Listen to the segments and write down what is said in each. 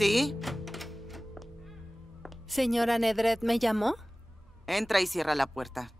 ¿Sí? Señora Nedret, ¿me llamó? Entra y cierra la puerta.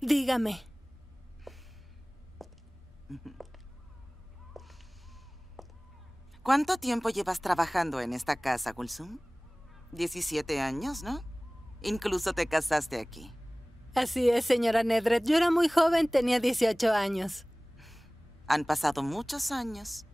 Dígame. ¿Cuánto tiempo llevas trabajando en esta casa, Gulsum? 17 años, ¿no? Incluso te casaste aquí. Así es, señora Nedret. Yo era muy joven, tenía 18 años. Han pasado muchos años.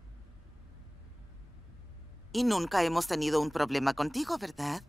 Y nunca hemos tenido un problema contigo, ¿verdad?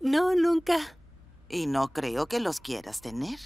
No, nunca. Y no creo que los quieras tener.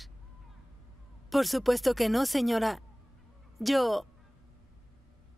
Por supuesto que no, señora. Yo...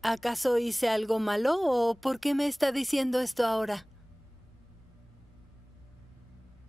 ¿Acaso hice algo malo o por qué me está diciendo esto ahora?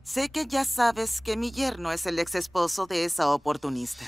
Sé que ya sabes que mi yerno es el ex esposo de esa oportunista.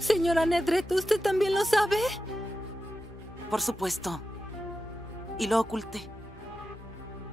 Señora Nedret, ¿usted también lo sabe? Por supuesto. Y lo oculté.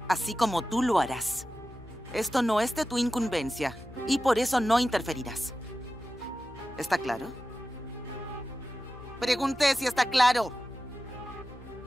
Así como tú lo harás. Esto no es de tu incumbencia y por eso no interferirás. ¿Está claro? Pregunté si está claro.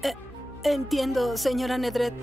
Eh, entiendo, señora Nedret.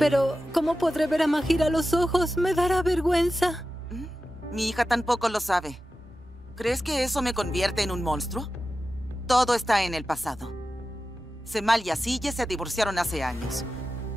Pero, ¿cómo podré ver a Mahir a los ojos? Me dará vergüenza. ¿Mm? Mi hija tampoco lo sabe. ¿Crees que eso me convierte en un monstruo? Todo está en el pasado. Semal y Asille se divorciaron hace años.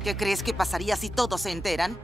¿Qué crees que pasaría si todos se enteran?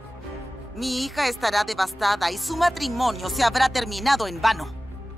Mi hija estará devastada y su matrimonio se habrá terminado en vano.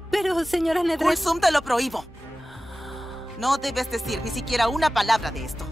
Pero, señora Nedret... Kulsum, te lo prohíbo. No debes decir ni siquiera una palabra de esto.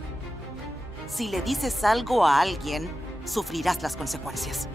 Si le dices algo a alguien, sufrirás las consecuencias.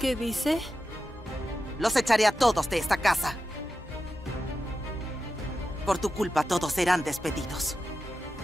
¿Qué dice? Los echaré a todos de esta casa. Por tu culpa todos serán despedidos.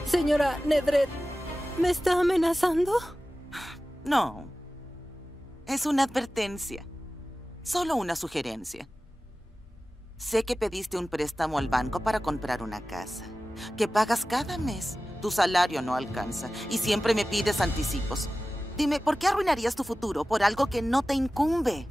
Señora Nedret, ¿me está amenazando? No. Es una advertencia. Solo una sugerencia. Sé que pediste un préstamo al banco para comprar una casa, que pagas cada mes. Tu salario no alcanza y siempre me pides anticipos. Dime, ¿por qué arruinarías tu futuro por algo que no te incumbe?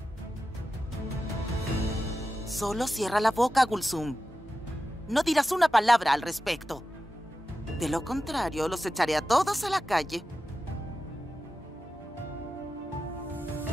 Solo cierra la boca, Gulsum. No dirás una palabra al respecto. De lo contrario, los echaré a todos a la calle.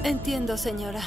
Entiendo, señora.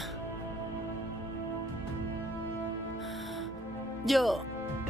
Yo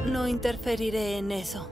no interferiré en eso.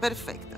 Perfecto.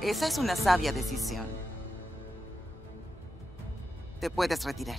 Esa es una sabia decisión. Te puedes retirar.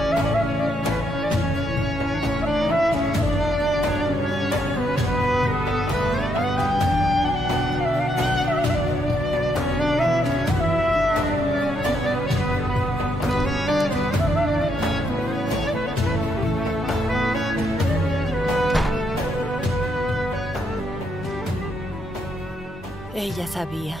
Ella sabía.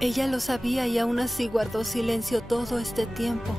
Ella lo sabía y aún así guardó silencio todo este tiempo.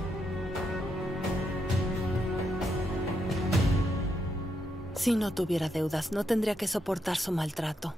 Si no tuviera deudas, no tendría que soportar su maltrato.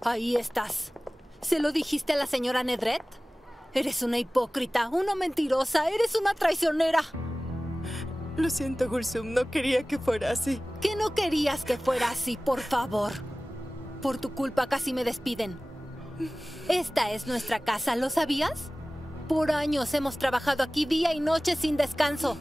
Ahí estás. ¿Se lo dijiste a la señora Nedret? Eres una hipócrita, una mentirosa, eres una traicionera. Lo siento, Gulsum, no quería que fuera así. ¿Qué no querías que fuera así, por favor? Por tu culpa casi me despiden. Esta es nuestra casa, ¿lo sabías? Por años hemos trabajado aquí día y noche sin descanso.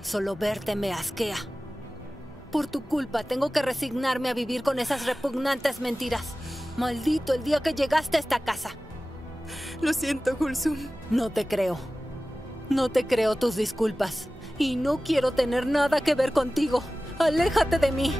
Solo verte me asquea. Por tu culpa tengo que resignarme a vivir con esas repugnantes mentiras. Maldito el día que llegaste a esta casa. Lo siento, Gulsum. No te creo. No te creo tus disculpas. Y no quiero tener nada que ver contigo. Aléjate de mí.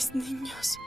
Mis niños.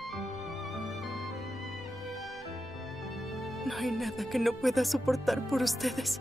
No hay nada que no pueda soportar por ustedes.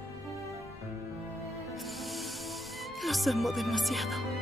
Los amo demasiado.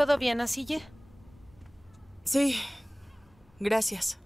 ¿Todo bien, Asille? Sí, gracias.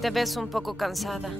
Te ves un poco cansada.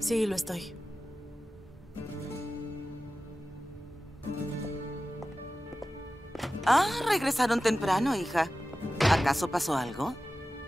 Sí, lo estoy. Ah, regresaron temprano, hija. ¿Acaso pasó algo?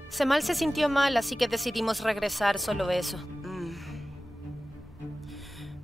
Semal se sintió mal, así que decidimos regresar, solo eso. Mm,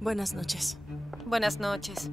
Buenas noches. Buenas noches.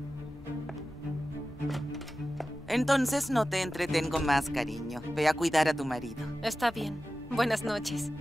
Entonces no te entretengo más, cariño. Ve a cuidar a tu marido. Está bien. Buenas noches.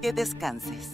Que descanses.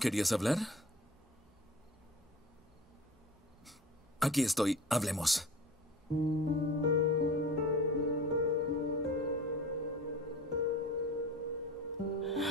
¿Querías hablar? Aquí estoy, hablemos.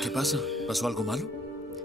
¿Qué pasa? ¿Pasó algo malo?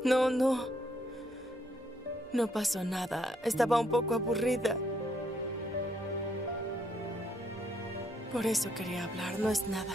No, no. No pasó nada. Estaba un poco aburrida. Por eso quería hablar. No es nada.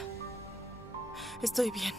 Estoy bien.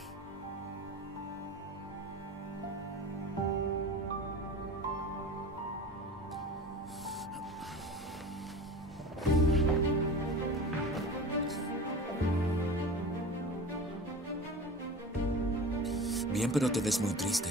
Bien, pero te ves muy triste.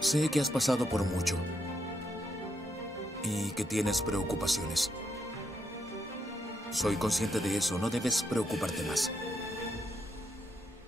Sé que has pasado por mucho y que tienes preocupaciones. Soy consciente de eso, no debes preocuparte más.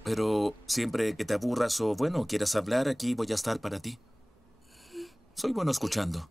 Pero siempre que te aburras o, bueno, quieras hablar, aquí voy a estar para ti. Soy bueno escuchando.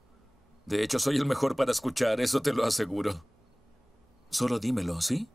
De hecho, soy el mejor para escuchar, eso te lo aseguro. Solo dímelo, ¿sí?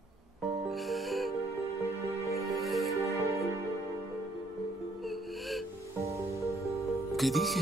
¿Qué dije?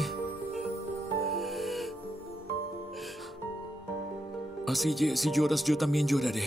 Así, si lloras, yo también lloraré.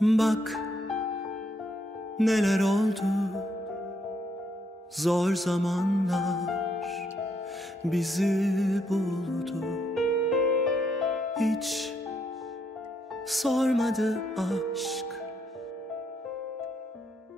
Bak neler oldu Zor zamanlar bizi buldu Hiç sormadı aşk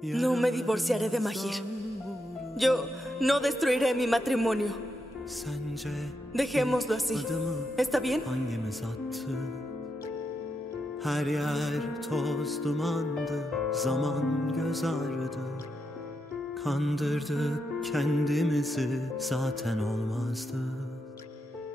No me divorciaré de Mahir. Yo no destruiré mi matrimonio. Dejémoslo así. ¿Está bien? Her yer toz dumandı, zaman göz ağrıdı. Kandırdık kendimizi, zaten olmazdı.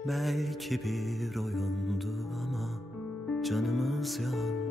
Belki bir oyundu ama canımız yandı.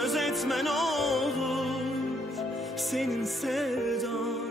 Söz etme ne olur Senin sevdan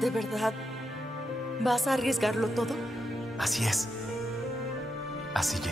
¿de verdad vas a arriesgarlo todo? Así es. Así que...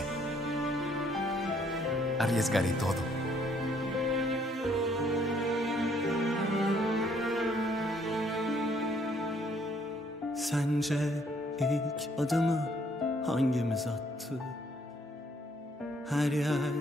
Arriesgaré todo. Sence ilk adımı hangimiz attı? Her yer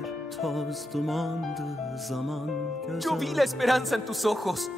toz dumandı, zaman göz Yo vi la esperanza en tus ojos.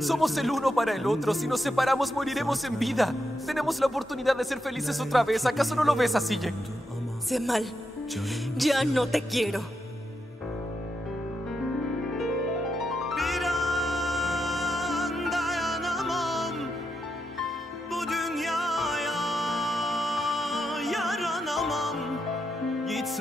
Somos el uno para el otro. Si nos separamos, moriremos en vida. Tenemos la oportunidad de ser felices otra vez. ¿Acaso no lo ves así, ama Semal, ya no te quiero.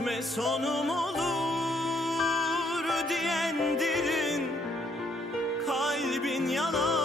Gitme sonum olur diyen dilin Kalbin yalan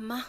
Mamá.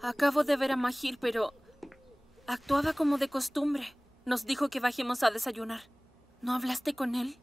Acabo de ver a Mahir, pero actuaba como de costumbre. Nos dijo que bajemos a desayunar. ¿No hablaste con él?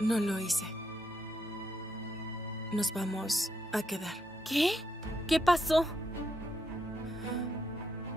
No lo hice. Nos vamos a quedar. ¿Qué? ¿Qué pasó?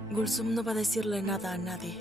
Gulsum no va a decirle nada a nadie.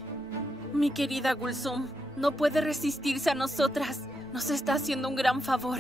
Mi querida Gulsum, no puede resistirse a nosotras. Nos está haciendo un gran favor.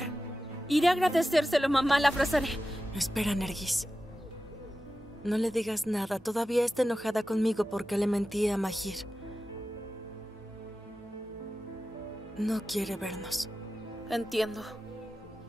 Iré a agradecérselo, mamá, la abrazaré. Espera, Nergis. No le digas nada. Todavía está enojada conmigo porque le mentí a Mahir. No quiere vernos. Entiendo.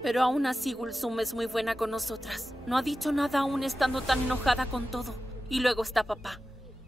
Pero aún así Gulsum es muy buena con nosotras. No ha dicho nada aún estando tan enojada con todo. Y luego está papá,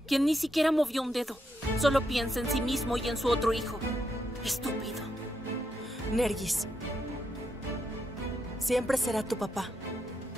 quien ni siquiera movió un dedo. Solo piensa en sí mismo y en su otro hijo. Estúpido. Nergis. Siempre será tu papá.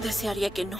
Desearía que no.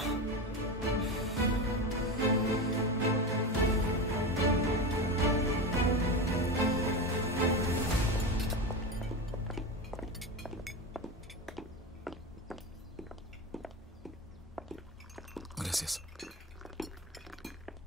Gracias.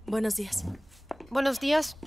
Buenos días. Buenos días.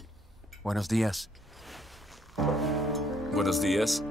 Buenos días. Buenos días.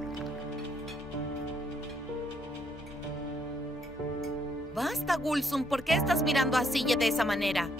Gulsum. ¿Por qué estás mirando a Sille de esa manera?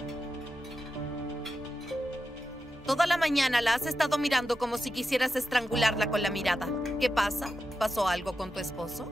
Toda la mañana la has estado mirando como si quisieras estrangularla con la mirada. ¿Qué pasa? ¿Pasó algo con tu esposo?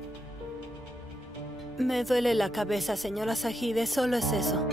Me duele la cabeza, señora Sajide, solo es eso.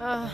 Ah,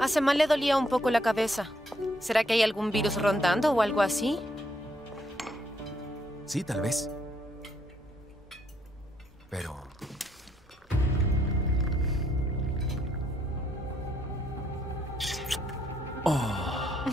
a Semal le dolía un poco la cabeza. ¿Será que hay algún virus rondando o algo así? Sí, tal vez. Pero... Oh.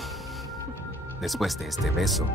Después de este beso,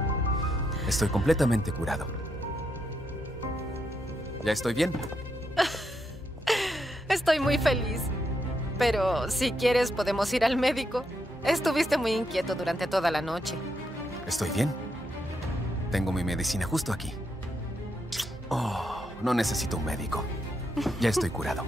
estoy completamente curado. Ya estoy bien. Estoy muy feliz. Pero si quieres podemos ir al médico. Estuviste muy inquieto durante toda la noche. Estoy bien. Tengo mi medicina justo aquí. Oh, no necesito un médico. Ya estoy curado.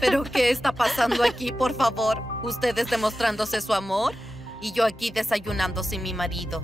¿Pero qué está pasando aquí, por favor? Ustedes demostrándose su amor y yo aquí desayunando sin mi marido.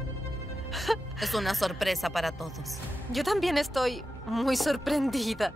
Es una sorpresa para todos. Yo también estoy muy sorprendida.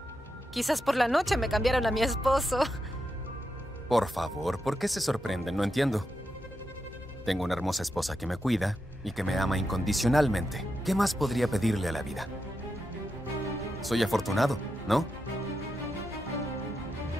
Quizás por la noche me cambiaron a mi esposo. Por favor, ¿por qué se sorprenden? No entiendo. Tengo una hermosa esposa que me cuida y que me ama incondicionalmente. ¿Qué más podría pedirle a la vida? Soy afortunado, ¿no?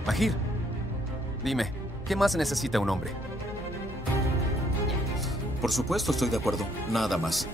Mahir, dime, ¿qué más necesita un hombre? Por supuesto, estoy de acuerdo. Nada más.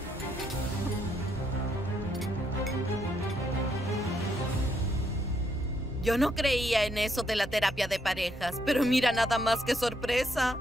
Yo no creía en eso de la terapia de parejas, pero mira nada más que sorpresa.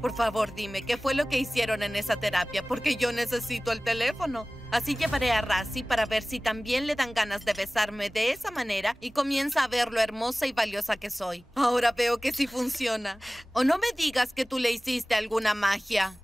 Por favor, dime, ¿qué fue lo que hicieron en esa terapia? Porque yo necesito el teléfono. Así llevaré a Razi para ver si también le dan ganas de besarme de esa manera y comienza a ver lo hermosa y valiosa que soy. Ahora veo que sí funciona. O no me digas que tú le hiciste alguna magia.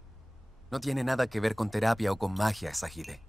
No tiene nada que ver con terapia o con magia, Sajide.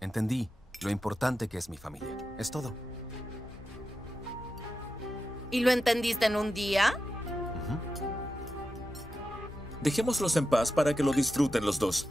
Entendí lo importante que es mi familia. Es todo. ¿Y lo entendiste en un día? Dejémoslos en paz para que lo disfruten los dos.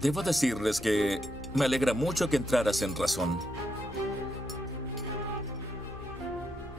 Debo decirles que me alegra mucho que entraras en razón.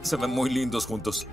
Se ven muy lindos juntos.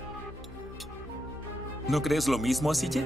¿No crees lo mismo, Asille?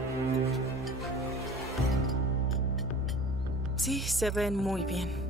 Sí, se ven muy bien.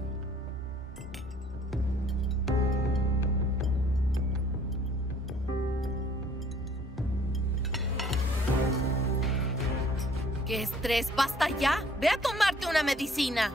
Estrés! ¡Basta ya! ¡Ve a tomarte una medicina!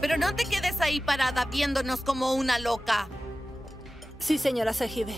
Pero no te quedes ahí parada viéndonos como una loca. Sí, señora Sajide.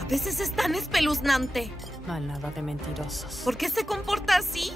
A veces es tan espeluznante. Manada de mentirosos. ¿Por qué se comporta así?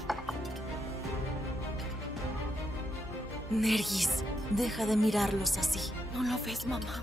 Nergis, deja de mirarlos así. ¿No lo ves, mamá?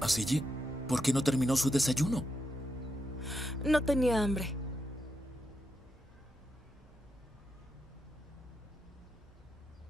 Asille, ¿por qué no terminó su desayuno? No tenía hambre.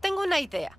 Tengo una idea.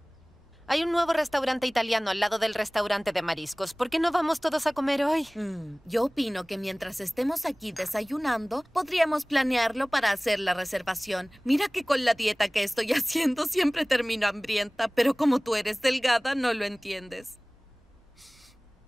Hay un nuevo restaurante italiano al lado del restaurante de mariscos. ¿Por qué no vamos todos a comer hoy? Mm, yo opino que mientras estemos aquí desayunando, podríamos planearlo para hacer la reservación. Mira que con la dieta que estoy haciendo siempre termino hambrienta, pero como tú eres delgada, no lo entiendes.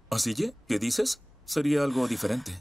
¿Asille? ¿Qué dices? Sería algo diferente.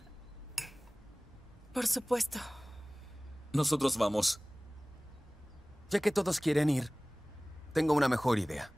Por supuesto. Nosotros vamos. Ya que todos quieren ir, tengo una mejor idea.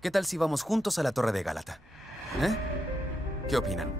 ¿Qué tal si vamos juntos a la Torre de Gálata? ¿Eh? ¿Qué opinan?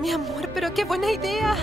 Mi amor, pero qué buena idea.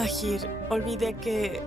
Mahir, olvidé que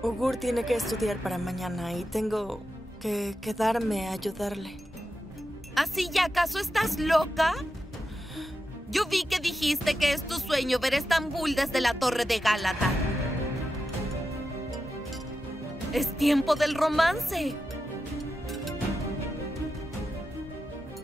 Ugur tiene que estudiar para mañana y tengo que quedarme a ayudarle. ¿Así ya acaso estás loca? Yo vi que dijiste que es tu sueño ver Estambul desde la Torre de Gálata. Es tiempo del romance.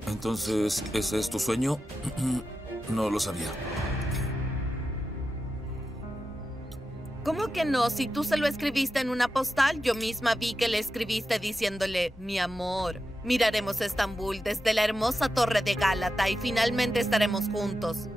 Entonces, ¿ese es tu sueño? no lo sabía. ¿Cómo que no? Si tú se lo escribiste en una postal, yo misma vi que le escribiste diciéndole, mi amor, miraremos Estambul desde la hermosa torre de Gálata y finalmente estaremos juntos.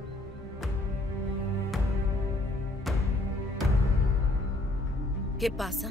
¿Qué pasa?